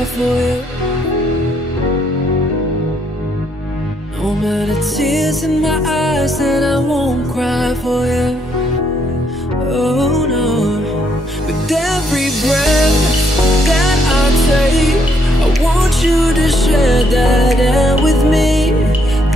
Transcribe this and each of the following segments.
cry for you. No matter tears in my eyes, then I won't cry for you. Oh no. With every breath that I take, I want you to share that air with me.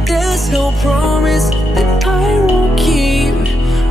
There's no promise that I won't keep.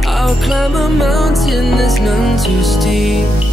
I'll climb a mountain that's none too steep.